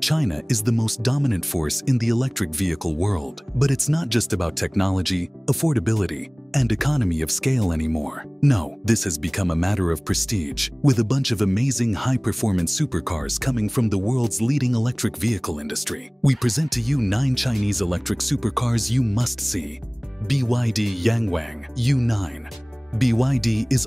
China is the most dominant force in the electric vehicle world, but it's not just about technology, affordability, and economy of scale anymore. No, this has become a matter of prestige, with a bunch of amazing high-performance supercars coming from the world's leading electric vehicle industry. We present to you nine Chinese electric supercars you must see. BYD Yangwang U9 BYD is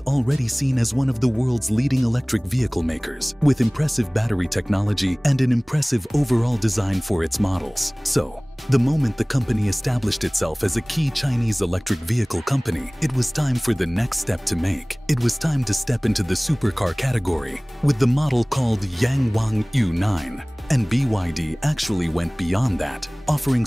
already seen as one of the world's leading electric vehicle makers, with impressive battery technology and an impressive overall design for its models. So, the moment the company established itself as a key Chinese electric vehicle company, it was time for the next step to make. It was time to step into the supercar category with the model called Yangwang U9. And BYD actually went beyond that, offering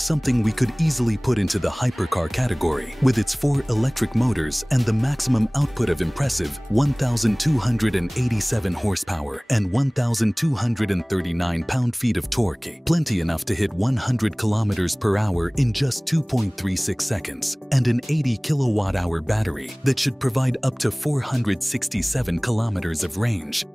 something we could easily put into the hypercar category with its four electric motors and the maximum output of impressive 1,287 horsepower and 1,239 pound-feet of torque, plenty enough to hit 100 kilometers per hour in just 2.36 seconds, and an 80 kilowatt-hour battery that should provide up to 467 kilometers of range,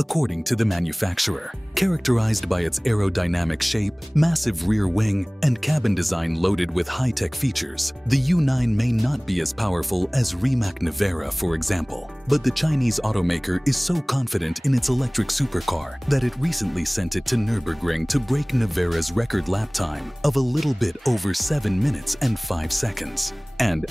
according to the manufacturer. Characterized by its aerodynamic shape, massive rear wing, and cabin design loaded with high-tech features, the U9 may not be as powerful as Rimac Nevera, for example. But the Chinese automaker is so confident in its electric supercar that it recently sent it to Nürburgring to break Nevera's record lap time of a little bit over 7 minutes and 5 seconds. And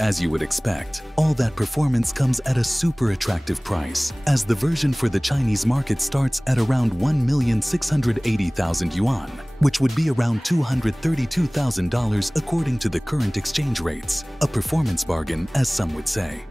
as you would expect, all that performance comes at a super attractive price, as the version for the Chinese market starts at around 1,680,000 yuan, which would be around $232,000 according to the current exchange rates, a performance bargain as some would say.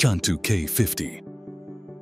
Qiantu K50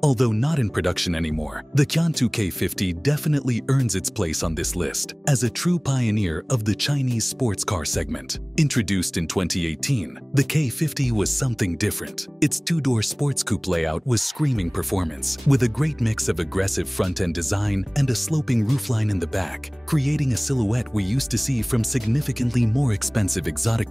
Although not in production anymore, the Qiantu K50 definitely earns its place on this list as a true pioneer of the Chinese sports car segment. Introduced in 2018, the K50 was something different. Its two-door sports coupe layout was screaming performance, with a great mix of aggressive front-end design and a sloping roofline in the back, creating a silhouette we used to see from significantly more expensive exotic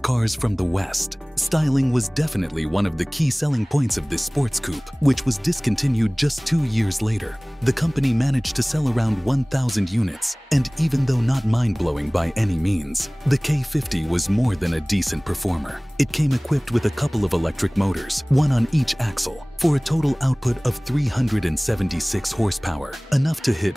cars from the West. Styling was definitely one of the key selling points of this sports coupe, which was discontinued just two years later. The company managed to sell around 1,000 units, and even though not mind-blowing by any means, the K50 was more than a decent performer. It came equipped with a couple of electric motors, one on each axle, for a total output of 376 horsepower, enough to hit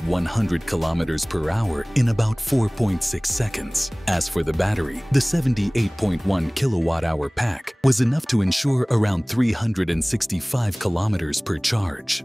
100 kilometers per hour in about 4.6 seconds. As for the battery, the 78.1 kilowatt-hour pack was enough to ensure around 365 kilometers per charge.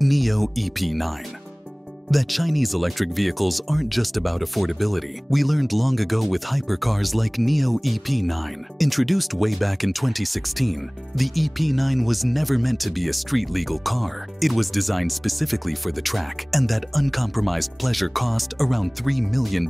NIO EP9 that Chinese electric vehicles aren't just about affordability. We learned long ago with hypercars like NIO EP9. Introduced way back in 2016, the EP9 was never meant to be a street-legal car. It was designed specifically for the track, and that uncompromised pleasure cost around $3 million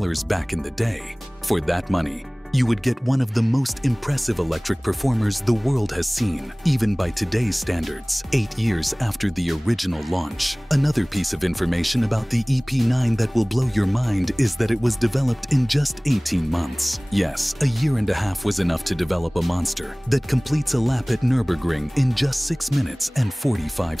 back in the day. For that money, you would get one of the most impressive electric performers the world has seen, even by today's standards, eight years after the original launch. Another piece of information about the EP9 that will blow your mind is that it was developed in just 18 months. Yes, a year and a half was enough to develop a monster that completes a lap at Nürburgring in just 6 minutes and 45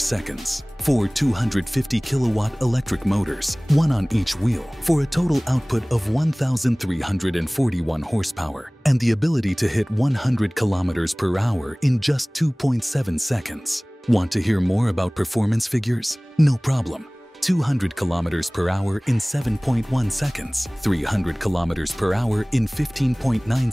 seconds. Four 250 kilowatt electric motors, one on each wheel, for a total output of 1,341 horsepower and the ability to hit 100 kilometers per hour in just 2.7 seconds. Want to hear more about performance figures? No problem. 200 kilometers per hour in 7.1 seconds, 300 kilometers per hour in 15.9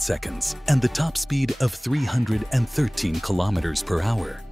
seconds, and the top speed of 313 kilometers per hour.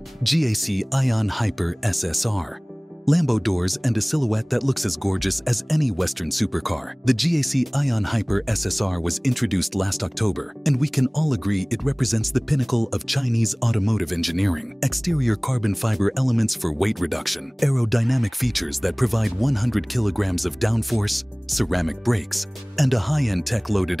GAC Aion Hyper SSR. Lambo doors and a silhouette that looks as gorgeous as any Western supercar. The GAC Aion Hyper SSR was introduced last October, and we can all agree it represents the pinnacle of Chinese automotive engineering. Exterior carbon fiber elements for weight reduction, aerodynamic features that provide 100 kilograms of downforce, ceramic brakes, and a high-end tech-loaded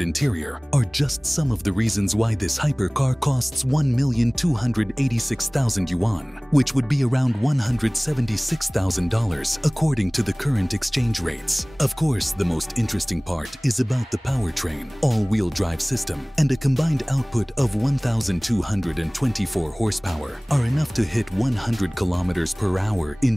interior are just some of the reasons why this hypercar costs 1,286,000 yuan, which would be around $176,000 according to the current exchange rates. Of course, the most interesting part is about the powertrain, all-wheel drive system, and a combined output of 1,224 horsepower are enough to hit 100 kilometers per hour in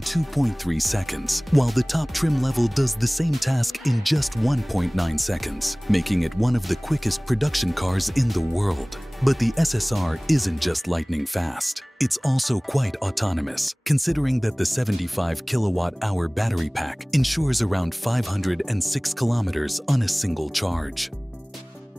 2.3 seconds, while the top trim level does the same task in in just 1.9 seconds, making it one of the quickest production cars in the world. But the SSR isn't just lightning fast. It's also quite autonomous, considering that the 75 kilowatt-hour battery pack ensures around 506 kilometers on a single charge.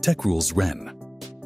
TechRules Ren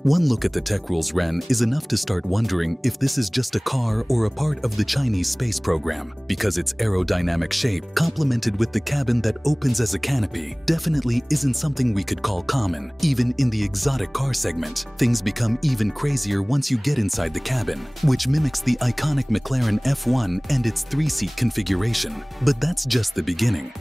one look at the Techrules Ren is enough to start wondering if this is just a car or a part of the Chinese space program, because its aerodynamic shape, complemented with the cabin that opens as a canopy, definitely isn't something we could call common. Even in the exotic car segment, things become even crazier once you get inside the cabin, which mimics the iconic McLaren F1 and its three-seat configuration. But that's just the beginning,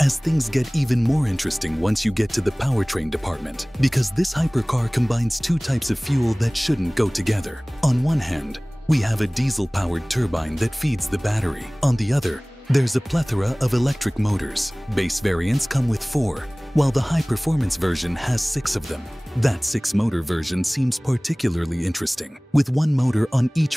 as things get even more interesting once you get to the powertrain department, because this hypercar combines two types of fuel that shouldn't go together. On one hand, we have a diesel-powered turbine that feeds the battery. On the other, there's a plethora of electric motors. Base variants come with four, while the high-performance version has six of them. That six-motor version seems particularly interesting, with one motor on each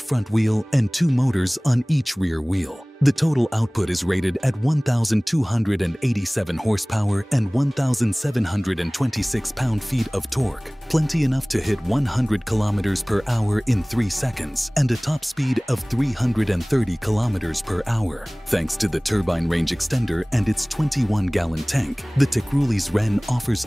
front wheel and two motors on each rear wheel. The total output is rated at 1,287 horsepower and 1,726 pound-feet of torque, plenty enough to hit 100 kilometers per hour in 3 seconds and a top speed of 330 kilometers per hour. Thanks to the turbine range extender and its 21-gallon tank, the Techrules Ren offers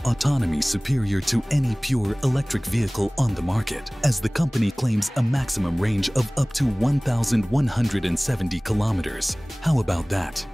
autonomy superior to any pure electric vehicle on the market, as the company claims a maximum range of up to 1,170 kilometers how about that?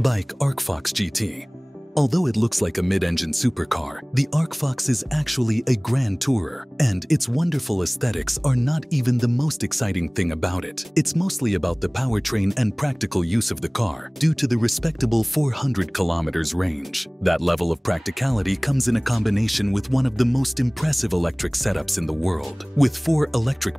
BAIC ArcFox GT Although it looks like a mid-engine supercar, the ArcFox is actually a grand tourer, and its wonderful aesthetics are not even the most exciting thing about it. It's mostly about the powertrain and practical use of the car, due to the respectable 400 kilometers range. That level of practicality comes in a combination with one of the most impressive electric setups in the world, with four electric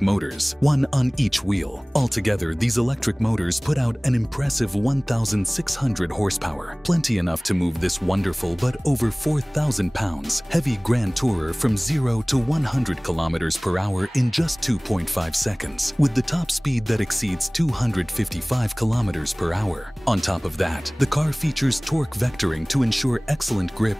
motors, one on each wheel. Altogether, these electric motors put out an impressive 1,600 horsepower, plenty enough to move this wonderful but over 4,000 pounds heavy Grand Tourer from 0 to 100 kilometers per hour in just 2.5 seconds, with the top speed that exceeds 255 kilometers per hour. On top of that, the car features torque vectoring to ensure excellent grip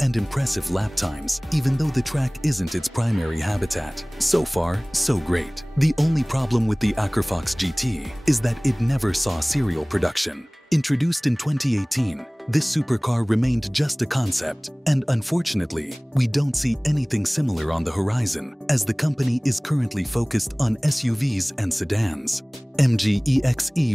and impressive lap times, even though the track isn't its primary habitat. So far, so great. The only problem with the ArcFox GT is that it never saw serial production. Introduced in 2018, this supercar remained just a concept, and unfortunately, we don't see anything similar on the horizon, as the company is currently focused on SUVs and sedans. MG EXE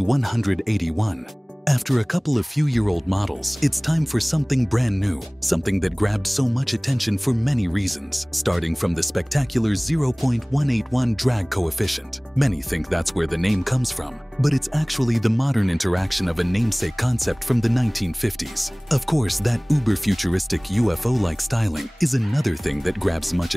181 after a couple of few-year-old models, it's time for something brand new, something that grabbed so much attention for many reasons, starting from the spectacular 0.181 drag coefficient. Many think that's where the name comes from, but it's actually the modern interaction of a namesake concept from the 1950s. Of course, that uber-futuristic UFO-like styling is another thing that grabs much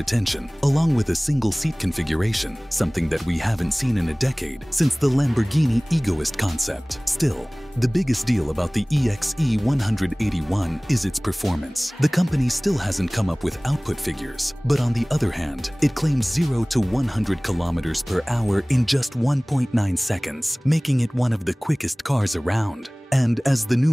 attention, along with a single-seat configuration, something that we haven't seen in a decade since the Lamborghini Egoist concept. Still, the biggest deal about the EXE 181 is its performance. The company still hasn't come up with output figures, but on the other hand, it claims 0 to 100 kilometers per hour in just 1.9 seconds, making it one of the quickest cars around. And as the new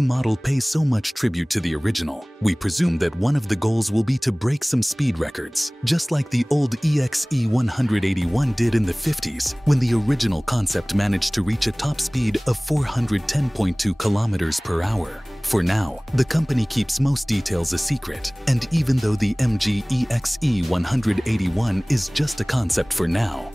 model pays so much tribute to the original, we presume that one of the goals will be to break some speed records, just like the old EXE 181 did in the 50s, when the original concept managed to reach a top speed of 410.2 kilometers per hour. For now, the company keeps most details a secret, and even though the MG EXE 181 is just a concept for now,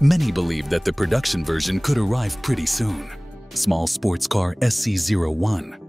many believe that the production version could arrive pretty soon. Small sports car SC01.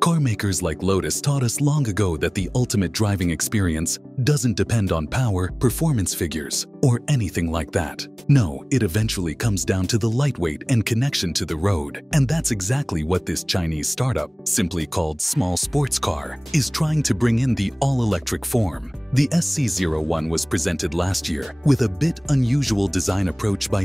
Car makers like Lotus taught us long ago that the ultimate driving experience doesn't depend on power, performance figures, or anything like that. No, it eventually comes down to the lightweight and connection to the road. And that's exactly what this Chinese startup, simply called Small Sports Car, is trying to bring in the all-electric form. The SC01 was presented last year with a bit unusual design approach by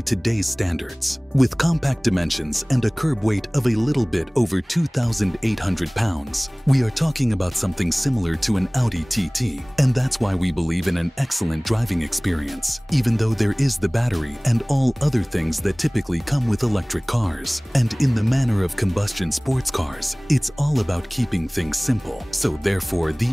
today's standards. With compact dimensions and a curb weight of a little bit over 2,800 pounds, we are talking about something similar to an Audi TT, and that's why we believe in an excellent driving experience, even though there is the battery and all other things that typically come with electric cars. And in the manner of combustion sports cars, it's all about keeping things simple. So therefore, the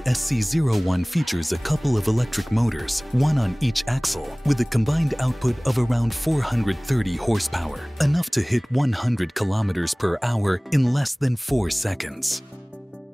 SC01 features a couple of electric motors, one on each axle, with a combined output of around 430 horsepower, enough to hit 100 kilometers per hour in less than 4 seconds.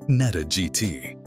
Neta GT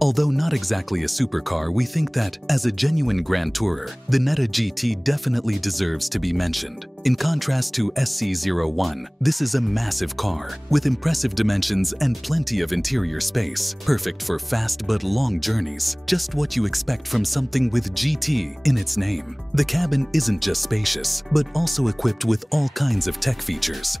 Although not exactly a supercar, we think that, as a genuine Grand Tourer, the Neta GT definitely deserves to be mentioned. In contrast to SC01, this is a massive car with impressive dimensions and plenty of interior space, perfect for fast but long journeys, just what you expect from something with GT in its name. The cabin isn't just spacious, but also equipped with all kinds of tech features,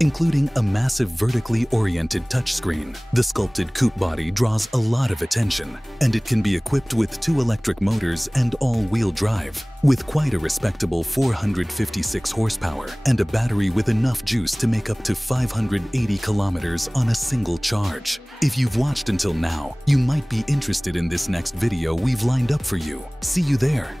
including a massive vertically oriented touchscreen. The sculpted coupe body draws a lot of attention, and it can be equipped with two electric motors and all-wheel drive, with quite a respectable 456 horsepower and a battery with enough juice to make up to 580 kilometers on a single charge. If you've watched until now, you might be interested in this next video we've lined up for you. See you there!